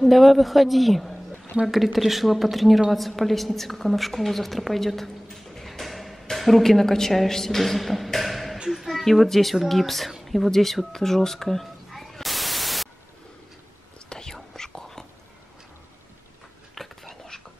Давай выходи. Маргарита решила потренироваться по лестнице, как она в школу завтра пойдет. Руки накачаешь себе зато. И вот здесь вот гипс. И вот здесь вот жесткое. Сдаем в школу. Как твоя ножка?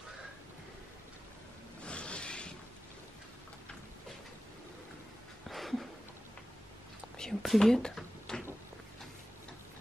Всем привет.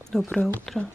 Доброе утро.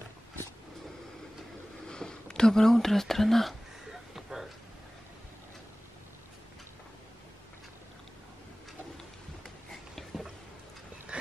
Доброе утро, страна.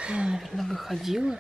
Она, наверное, выходила.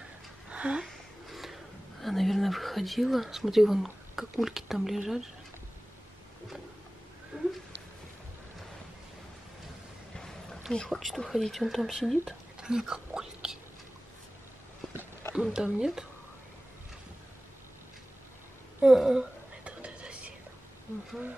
Она, наверное, выходила. Смотри, вон какульки там лежат же. Не хочет выходить, он там сидит. Не какульки. Он там нет. Это сено.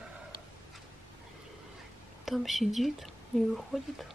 Там сидит, не выходит.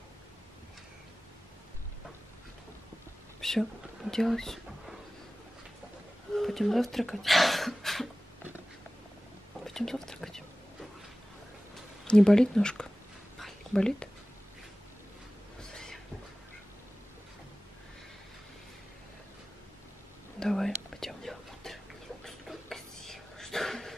Все, делать. Пойдем завтракать. Пойдем завтракать. Не болит ножка? Болит? Давай, пойдем.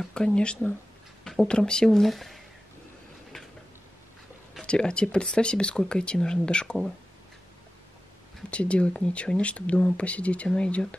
Так, конечно. Утром сил нет. А тебе представь себе, сколько идти нужно до школы. Тебе делать ничего нет, чтобы дома посидеть. Она идет.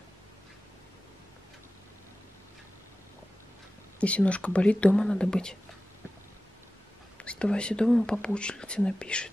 Если ножка болит, дома надо быть. Оставайся дома, папа учительнице напишет.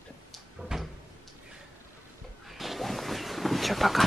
Все. Пока.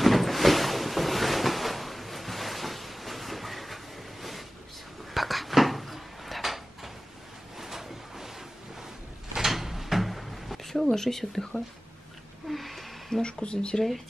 Все, ложись, отдыхай. Ножку задирай.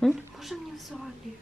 М? Можем не в зале.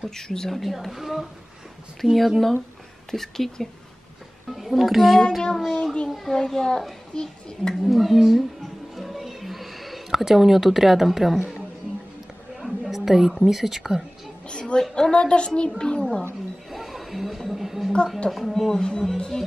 Хочешь в зале отдыхай. Ты не одна, ты с Кики. Он грызет. Мгм. Хотя у нее тут рядом прям стоит мисочка. Сегодня она даже не пила. Как так можно, Кики?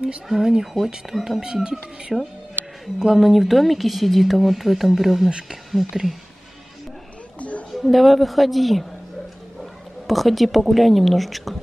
Не знаю, не хочет, он там сидит и все. Главное, не в домике сидит, а вот в этом бревнышке внутри. Давай выходи. Походи, погуляй немножечко.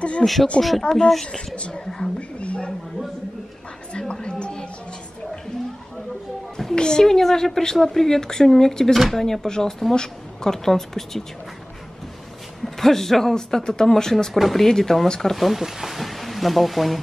Ты Еще кушать она будешь, дверь. Ксюня даже пришла. Привет, Ксюня, у меня к тебе задание, пожалуйста. Можешь картон спустить? Пожалуйста, а то там машина скоро приедет, а у нас картон тут на балконе.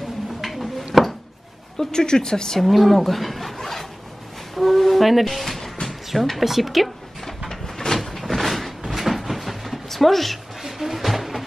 Тут чуть-чуть совсем, немного. Айна, все, спасибо. Сможешь?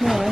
Давай.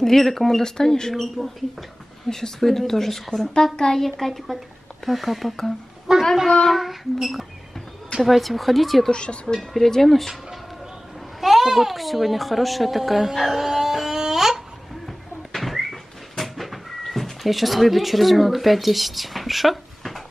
Вера, кому достанешь? Я сейчас выйду тоже скоро. Пока, я Катя, пока. Пока-пока. Пока. Давайте выходите, я тоже сейчас выйду, переоденусь. Погодка сегодня хорошая такая. Я сейчас выйду через минут 5-10. Хорошо?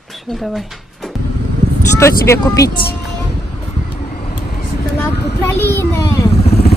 Все, давай. Что тебе купить? Шоколадку пралины.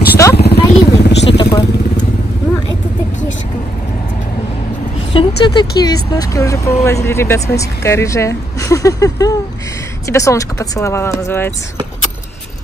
Что? Пралины. Что такое? Ну, это такие шоколадки. Что такие веснушки уже повылазили, ребят, смотрите, какая рыжая. Тебя солнышко поцеловала, называется.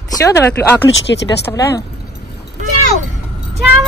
Все, давай, ключ- а ключики я тебе оставляю. Чао. Чао,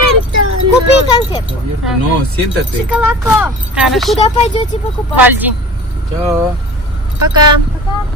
Мати. Чао. Купи конфетку. No, siéntate. Шоколадку. А вы куда пойдете покупать? Вальди. Chao. Пока. Пока.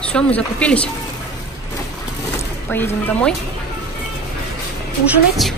Все, мы закупились. Поедем домой ужинать.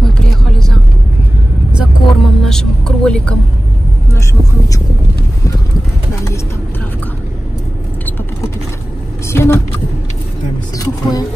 Мы приехали за, за кормом нашим кроликам, нашему хомячку. Да, есть там травка. Сейчас папа купит сено сухое.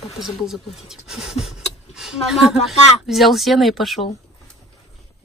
Папа забыл заплатить. Мама, пока. Взял сено и пошел.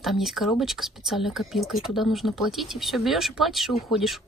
Там есть коробочка, специальная копилка, и туда нужно платить, и все, берешь и платишь, и уходишь.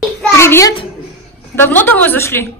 Привет! Давно домой зашли?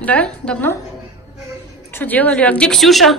Да? Давно? Что делали? А где Ксюша?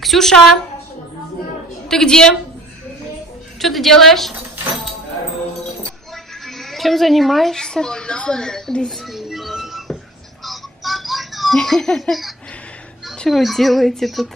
Ксюша! Ты где? Что ты делаешь? Чем занимаешься? Что вы делаете тут?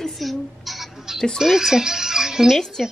Рисуете? Вместе?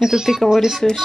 Это ты кого рисуешь?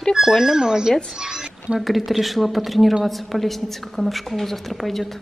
Прикольно, молодец. Маргарита решила потренироваться по лестнице, как она в школу завтра пойдет.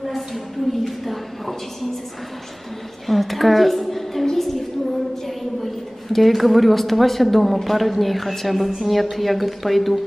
У нас нету лифта. Учительница сказала, что там есть. Она такая, Там есть, там есть лифт, но он для инвалидов. Я ей говорю, оставайся дома пару дней хотя бы. Нет, я, говорит, пойду.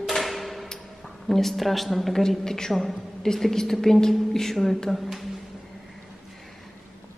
Мне страшно, Маргарита, ты чё? Здесь такие ступеньки, еще это...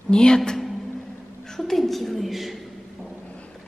Нет, Что ты делаешь?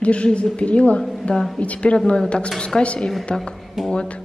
держись за перила, да. И теперь одной вот так спускайся и вот так, вот.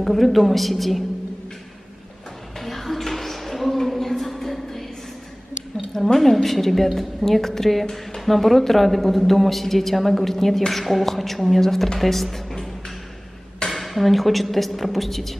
Тебе говорю, дома сиди. Я хочу в школу, у меня завтра тест. Нормально вообще, ребят? Некоторые, наоборот, рады будут дома сидеть, а она говорит, нет, я в школу хочу, у меня завтра тест. Она не хочет тест пропустить.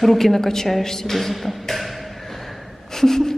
Руки накачаешь себе зато.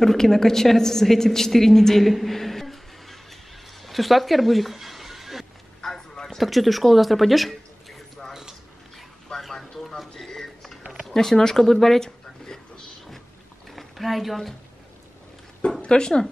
Руки накачаются за эти четыре недели. Что, сладкий арбузик? Так что, ты в школу завтра пойдешь? Если ножка будет болеть? Пройдет. Точно?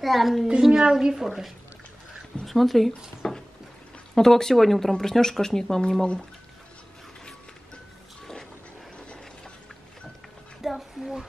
Ты же мне алги фотошь. Смотри. Ну, то как сегодня утром проснешься, скажешь, нет, мам, не могу. Да, вот.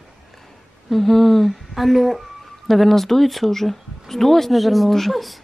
Угу. Оно... Наверное, сдуется уже. Сдулась, наверное, уже. сдулось?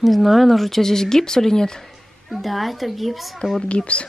Не знаю, она же у тебя здесь гипс или нет? Да, это гипс. Это вот гипс.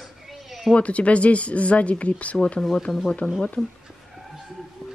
Вот, у тебя здесь сзади гипс. Вот он, вот он, вот он, вот он.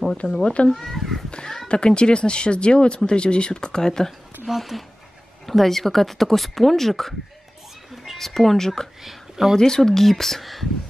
Вот он, вот он. Так интересно сейчас делают. Смотрите, вот здесь вот какая-то. Вата. Да, здесь какая-то такой спонжик. Спонжик. А вот здесь вот гипс.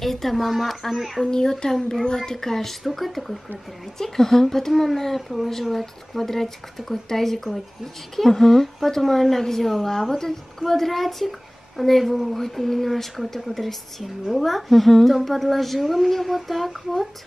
Это мама, он- у нее там была такая штука, такой квадратик. Ага. Потом она положила этот квадратик в такой тазик водички. Ага. Потом она взяла вот этот квадратик, она его вот немножко вот так вот растянула. Мгм. Потом подложила мне вот так вот.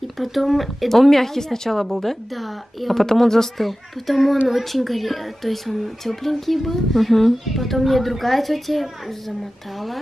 И потом... Он мягкий сначала был, да? Да. А потом он застыл. Потом он очень горе... То есть он тепленький был. Угу. Потом мне другая тетя замотала.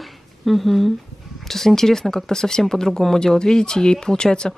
Угу. Сейчас интересно, как-то совсем по-другому делать. Видите, ей, получается,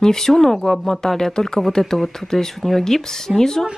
не всю ногу обмотали, а только вот это вот. Вот здесь вот у нее гипс снизу,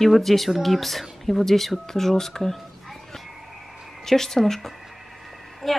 и вот здесь вот гипс, и вот здесь вот жесткая. Чешется ножка?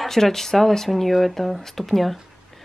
Вчера чесалась у нее эта ступня.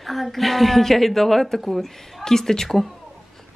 Ага. Я ей дала такую кисточку.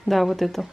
Да, вот эту.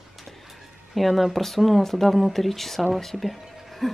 И она просунула туда внутрь и чесала себе.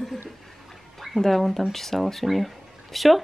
Да, вон там чесалась у нее. Все?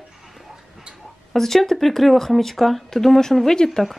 А зачем ты прикрыла хомячка? Ты думаешь, он выйдет так?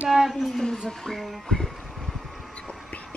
Да, я просто закрыла.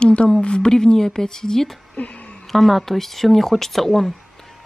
Он там в бревне опять сидит. Она, то есть, все мне хочется он.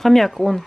Хомяк он.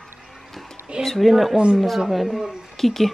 Все время он называет. Кики.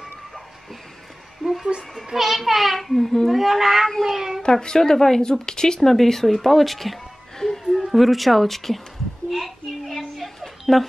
Мгм. Так, все, давай, зубки чисть, набери свои палочки. Выручалочки. На.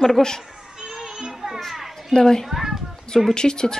Маргош. Давай. Зубы чистить.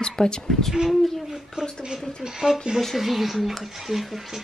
И спать. Почему я вот просто вот эти вот палки больше видеть не хочу? Не хочу.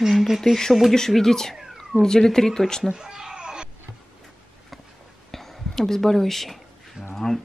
М, Да ты еще будешь видеть недели три точно. Обезболивающий. Ja.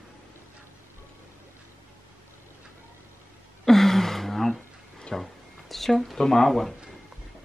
Ciao. Все. Toma água.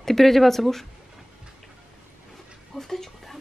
Ты переодеваться будешь? Кофточку, да?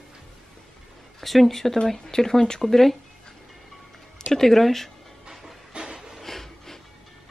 Ксюнь, все, давай. Телефончик убирай. Что ты играешь?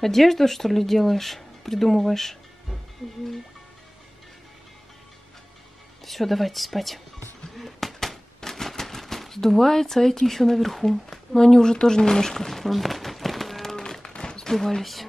Одежду, что ли, делаешь? Придумываешь? Все, давайте спать. Сдувается, а эти еще наверху. Но они уже тоже немножко вон, сдувались.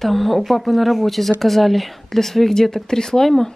Там у папы на работе заказали для своих деток три слайма.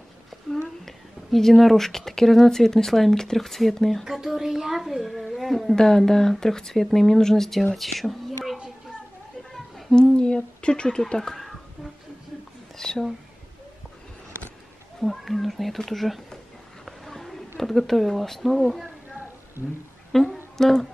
Единорожки, такие разноцветные слаймики, трехцветные. Который я выбрала. Да, да, трехцветные. Мне нужно сделать еще. Нет, чуть-чуть вот так. Все. Вот, мне нужно, я тут уже Подготовила основу. М? На.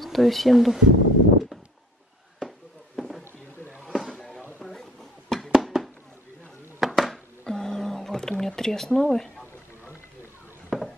Стой сенду. А, Вот у меня три основы.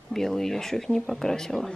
Белые, я еще их не покрасила.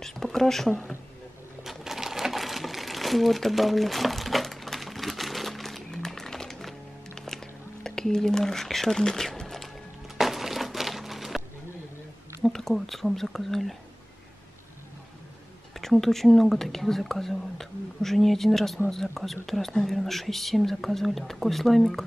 Сейчас покрашу. И вот добавлю. Такие единорожки, шарники. Вот такой вот слом заказали. Почему-то очень много таких заказывают. Уже не один раз у нас заказывают. Раз, наверное, 6-7 заказывали такой слаймик.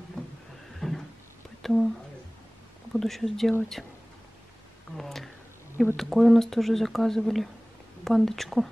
Поэтому буду сейчас делать. И вот такой у нас тоже заказывали. Пандочку.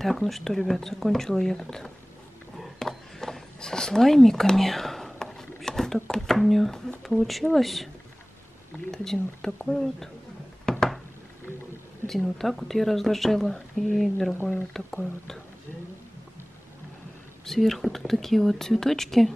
Так, ну что, ребят, закончила я тут со слаймиками. Что так вот у меня получилось. Вот один вот такой вот. Один вот так вот я разложила. И другой вот такой вот. Сверху тут такие вот цветочки.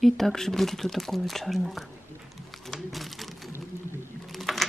И также будет вот такой вот шармик.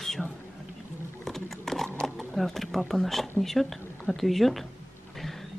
Все. Завтра папа наш отнесет, отвезет.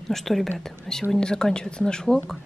Ну что, ребят, на сегодня заканчивается наш влог.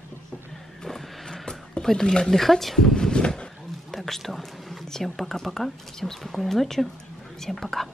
Пойду я отдыхать. Так что всем пока-пока, всем спокойной ночи, всем пока.